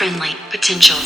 friendly potential.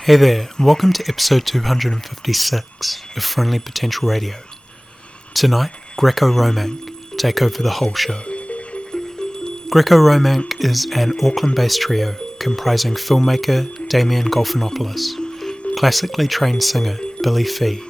Hey there, welcome to episode 256 of Friendly Potential Radio. Tonight, Greco Romank take over the whole show. Greco Romank is an Auckland based trio comprising filmmaker Damien Golfinopoulos, classically trained singer Billy Fee,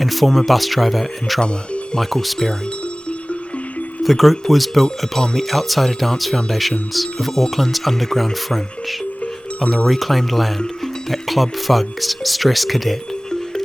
and former bus driver and drummer Michael Spearing. The group was built upon the outsider dance foundations of Auckland's underground fringe, on the reclaimed land that Club Fugs, Stress Cadet,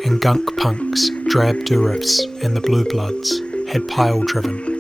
and Gunk Punks, Drab Durifs, and the Blue Bloods had pile driven.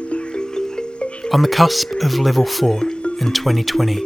On the cusp of level 4 in 2020,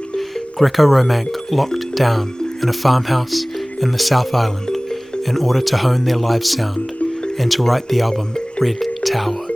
Greco Romank locked down in a farmhouse in the South Island in order to hone their live sound and to write the album Red Tower.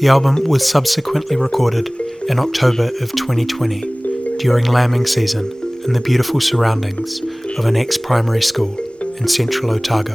The album was subsequently recorded in October of 2020 during lambing season in the beautiful surroundings of an ex primary school in central Otago.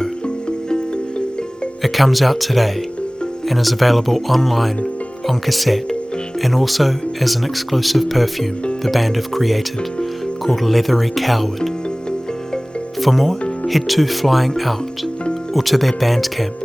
It comes out today and is available online, on cassette, and also as an exclusive perfume the band have created called Leathery Coward. For more, head to Flying Out or to their Bandcamp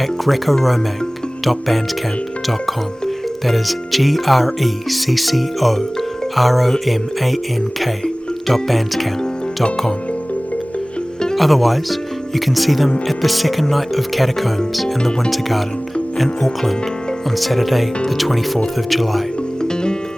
at grecoromank.bandcamp.com. That is G R C C O R O M A N K www.bandcamp.com. Otherwise, you can see them at the second night of Catacombs in the Winter Garden in Auckland on Saturday, the 24th of July,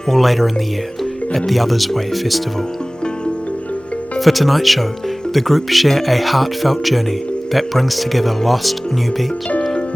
or later in the year at the Others Way Festival. For tonight's show, the group share a heartfelt journey that brings together lost new beat,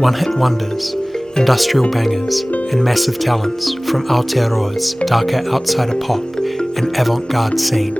one hit wonders, industrial bangers, and massive talents from Aotearoa's darker outsider pop and avant garde scene.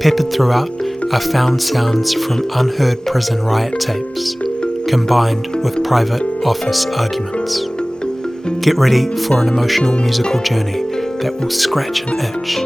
Peppered throughout are found sounds from unheard prison riot tapes, combined with private office arguments. Get ready for an emotional musical journey that will scratch an itch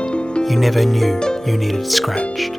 you never knew you needed scratched.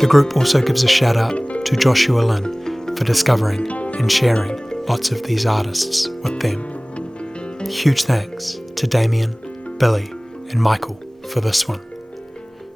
The group also gives a shout out to Joshua Lynn for discovering and sharing lots of these artists with them. Huge thanks to Damien, Billy, and Michael for this one.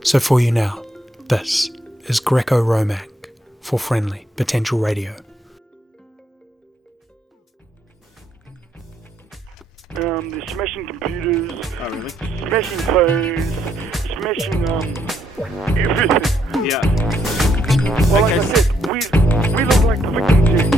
So for you now, this is Greco Romank for Friendly Potential Radio. Um, they're smashing computers, oh, really? smashing phones, smashing um everything. Yeah. Well, Okay. like I said, we we look like the victims here.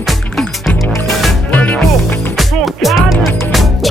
More, more carnage,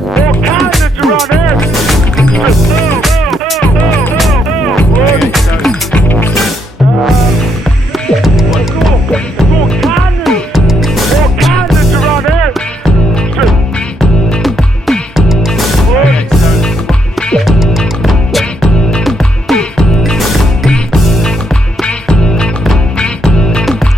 more carnage around here. Just, oh, oh, oh, oh, oh, oh. Okay, so More, more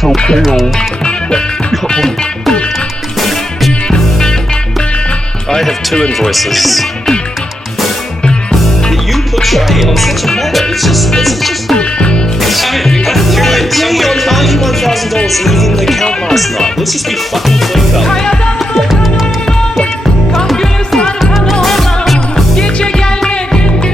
Hustle kill. I have two invoices. You portray on such a matter. It's just, it's just. I agree on ninety-one thousand dollars leaving the account last night. Let's just be fucking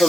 for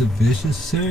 a vicious circle.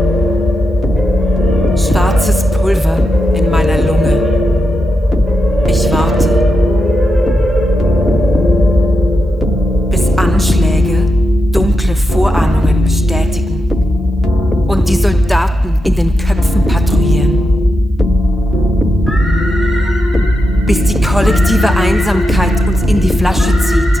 Kollektive Einsamkeit uns in die Flasche zieht.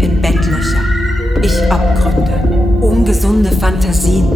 In Bettlöcher, Ich-Abgründe, ungesunde Fantasien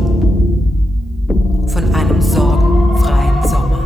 von einem sorgenfreien Sommer.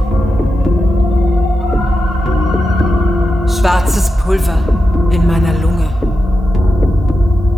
Schwarzes Pulver in meiner Lunge.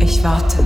Ich warte,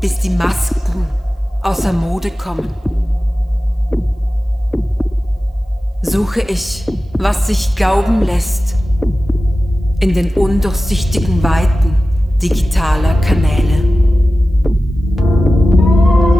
bis die Masken außer Mode kommen. Suche ich, was sich glauben lässt, in den undurchsichtigen Weiten digitaler Kanäle.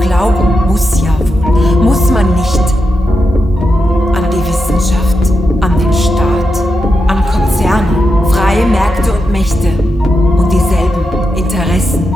Glauben muss ja wohl, muss man nicht an die Wissenschaft, an den Staat, an Konzerne, freie Märkte und Mächte und dieselben Interessen.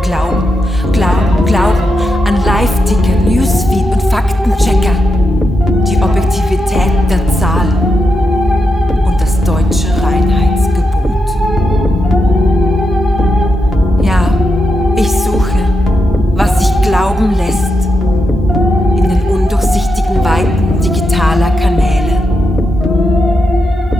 Glauben, glauben, glauben an Live-Ticker, Newsfeed und Faktenchecker, Objektivität der Zahlen und das deutsche Reinheitsgebot. Ja, ich suche, was sich glauben lässt in den undurchsichtigen Weiten digitaler Kanäle.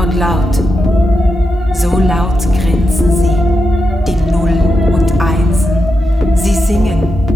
Und laut, so laut grinsen sie, die Nullen und Einsen. Sie singen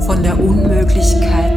von der Unmöglichkeit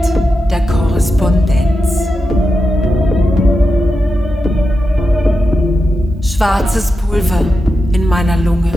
Schwarzes Pulver in meiner Lunge.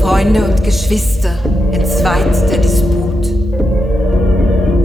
Freunde und Geschwister entzweit der Disput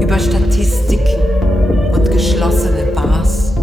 über Statistiken und geschlossene Bars.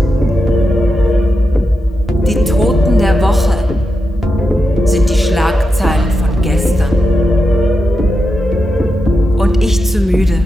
Die Toten der Woche sind die Schlagzeilen von gestern. Und ich zu müde,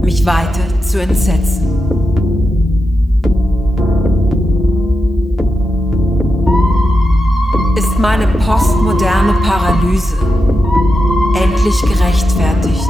mich weiter zu entsetzen. Postmoderne Paralyse endlich gerechtfertigt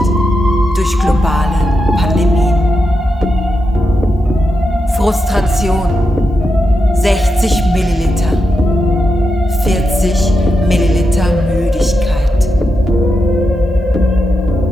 durch globale Pandemien? Frustration 60 Milliliter, 40 Milliliter Müdigkeit,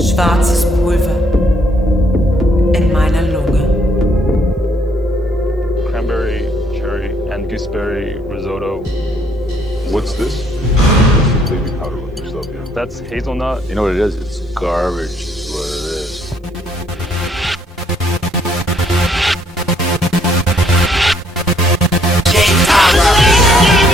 schwarzes Pulver in meiner Lunge. cranberry, cherry, and gooseberry risotto. What's this? This is baby powder with your stuff, yeah. That's hazelnut. You know what it is? It's garbage.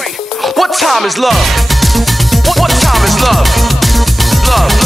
break. What time is love? What time is love? Love.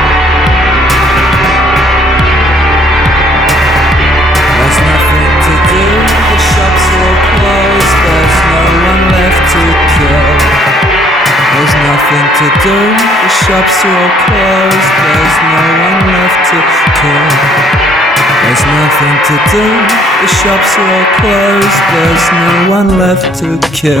To kill.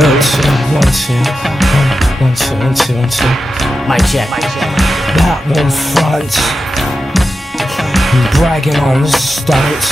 One, two, one, two, one, two, one, two. My check. That one front. Bragging on the stunts.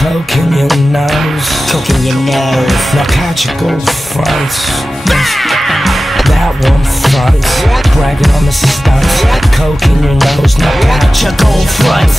Coke in your nose. Coke in your nose. Now catch a gold front. That one front. Bragging on the stunts. A gold front.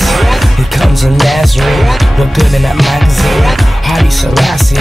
Here comes a. Look good in that magazine. Haile Selassie.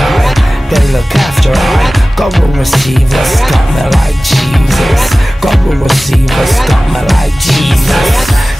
They look after I. God will receive us. Got me like Jesus. God will receive us. Got me like Jesus.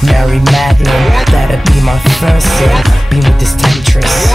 Mary Magdalene. That'd be my first sin. Be with this temptress.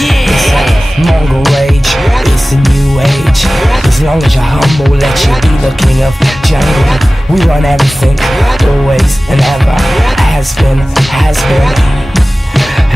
It's a uh, Mongol rage, it's a new age. As long as you're humble, let you be the king of jungle. We run everything, always and ever. Has been, has been.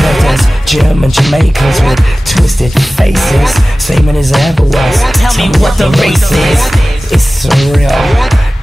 Heard there's German Jamaicans with twisted faces, same as ever was. Tell me what the race is. It's surreal,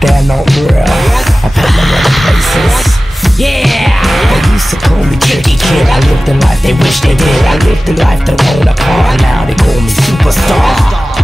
they're not real. I put them in the places. Yeah! They used to call me tricky kid. I lived the life they wish they did. I lived the life to own a car. Now they call me superstar.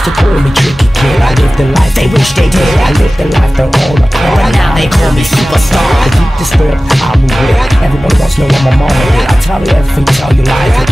Used to call me tricky kid. I lived the life they wish they did. I lived the life to own a car. But now they call me superstar. The deep disturbed, I move with. Everybody wants to know what my mama did. I tell you everything, tell you lies.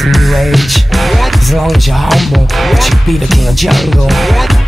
It's a new age. As long as you're humble, but you be the king of jungle.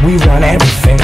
We run everything,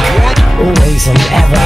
always and ever.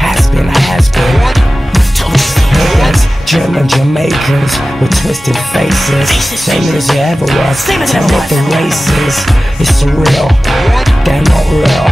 Has been, has been. There's German Jamaicans with twisted faces. Same as it ever was. Tell me what the race is. It's surreal. They're not real.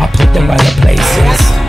I put them in other places.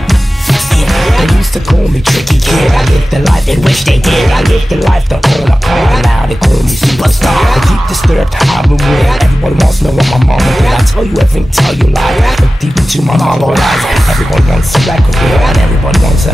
They used to call me tricky kid. I lived the life they wish they did. I lived the life to own a car. Now they call me superstar. The deep disturbed, I've been with. Everyone wants to know what my mama did. I tell you everything, tell you lies. Look deep into my mama eyes. Everyone wants a record and everybody wants a.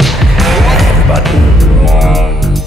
Everybody wants.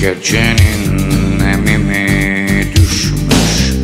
Gecenin nemimi düşmüş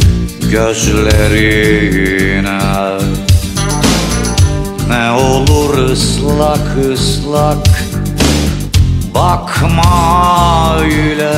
gözlerine. Ne olur ıslak ıslak bakma öyle.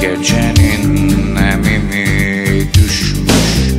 Gecenin nemimi düşmüş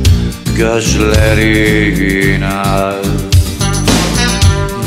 gözlerine.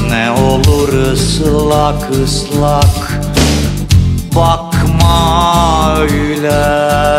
Ne olur ıslak ıslak bakma öyle.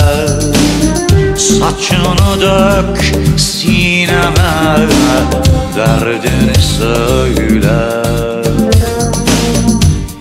Saçını dök sineme Derdini söyle.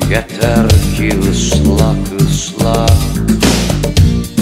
Yeter ki ıslak ıslak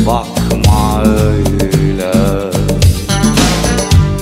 Bakma öyle.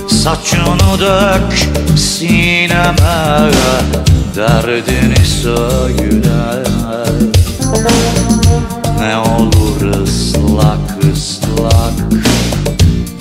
Saçını dök sineme Derdini söyle ne olur ıslak ıslak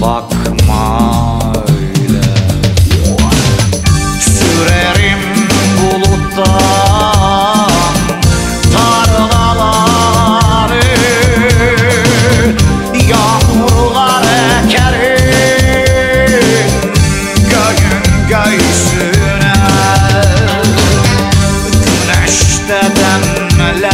bakma öyle. Sürerim buluttan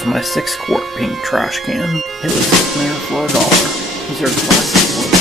is my six quart pink trash can. It was there for a dollar. These are plastic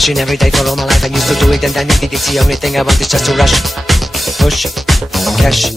passion every day for all my life. I used to do it and I need it. It's the only thing I want is just to rush, push, cash.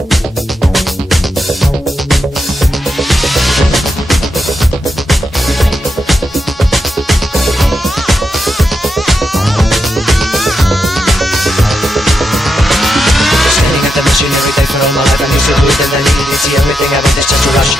Every day for all my life, I used to do it and I it. The only thing I want is just to rush,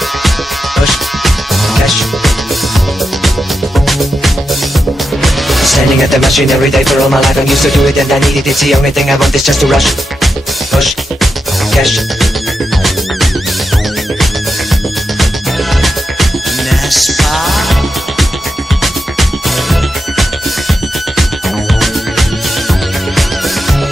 push, cash at the machine every day for all my life. I'm used to do it and I need it. It's the only thing I want is just to rush, push, cash.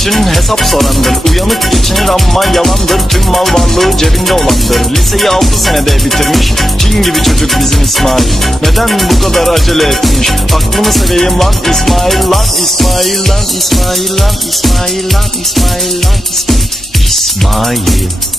İçin hesap sorandır. Uyanık geçinir ama yalandır. Tüm mal varlığı cebinde olandır. Liseyi altı senede bitirmiş. Cin gibi çocuk bizim İsmail. Neden bu kadar acele etmiş? Aklını seveyim lan İsmail lan İsmail lan İsmail lan İsmail lan İsmail lan İsmail İsmail. İsmail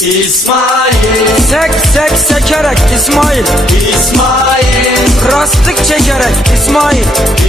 Sek sek sekerek İsmail. İsmail. Rastık çekerek İsmail.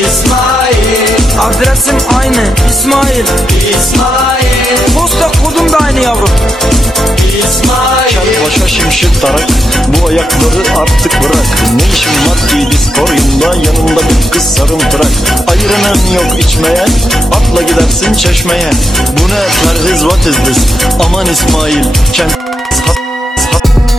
İsmail. Adresim aynı İsmail. İsmail. Posta kodum da aynı yavrum. İsmail Kel başa şimşek tarak Bu ayakları artık bırak. Ne işin var ki diskoryumda Yanında bir kız sarımtırak. Ayıranın yok içmeye Atla gidersin çeşmeye. Bu ne perhiz what is this? Aman İsmail Kent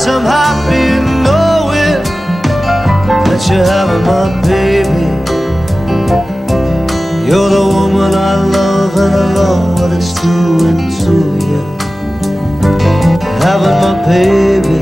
guess I'm happy knowing that you're having my baby. You're the woman I love, and I love what it's doing to you. Having my baby.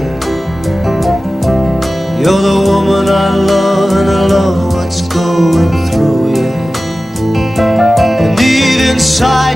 You're the woman I love, and I love what's going through you. The need inside.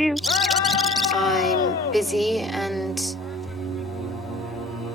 you? I'm busy and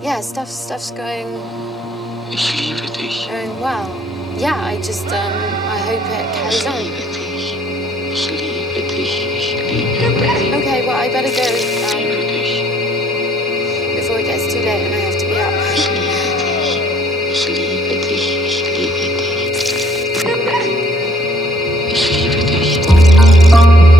yeah, stuff stuff's going. Ich liebe dich. Going well. Yeah, I just um, I hope it carries on. Ich liebe dich. Ich liebe dich. Ich liebe dich. Okay, well I better go.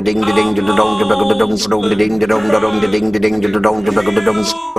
Ding ding da dong dong ding dong dong ding ding dong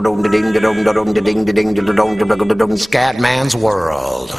dong ding dong dong ding ding dong dong Scatman's World.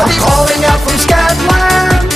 I'm calling out from Scatland.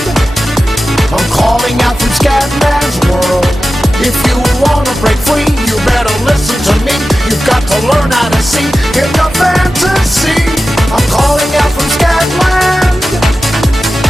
I'm calling out from Scatman's world. If you wanna break free, you better listen to me. You've got to learn how to see in your fantasy. I'm calling out from Scatland.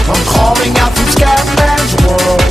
I'm calling out from Scatman's world.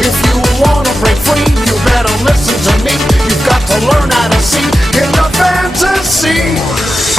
If you wanna break free, you better listen to me. You've got to learn how to see in your fantasy.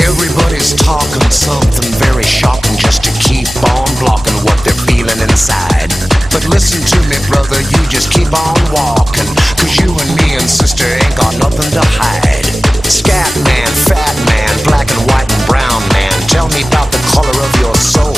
Everybody's talking something very shocking just to keep on blocking what they're feeling inside. But listen to me, brother, you just keep on walking. You and me and sister ain't got nothing to hide. Scat man, fat man, black and white and brown man, tell me about the color of your soul.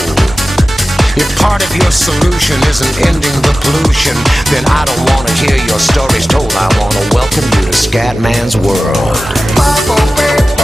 If part of your solution isn't ending the pollution, then I don't wanna hear your stories told. I wanna welcome you to Scatman's world. I'm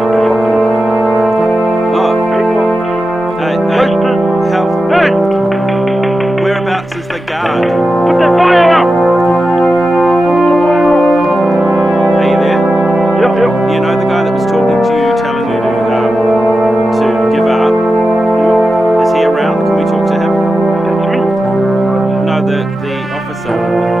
the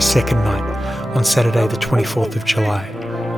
the second night on Saturday, the 24th of July.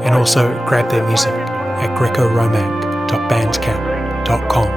And also grab their music at grecoromank.bandcamp.com.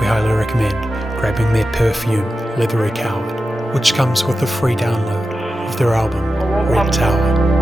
We highly recommend grabbing their perfume, Leathery Coward, which comes with a free download of their album, Red Tower.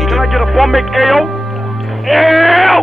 He Can did- I get a bomb make AO? AO!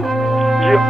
Yeah.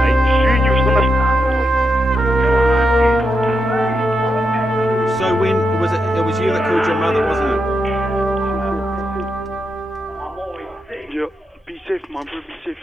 Hey, seeing you, son of- So when was it? It was you that killed your mother, wasn't it? Yeah, be safe, my bro, be safe.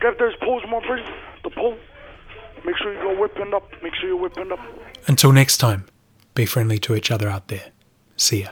Grab those poles, my bro. The pole. Make sure you go whipping up. Make sure you're whipping up. Until next time, be friendly to each other out there. See ya.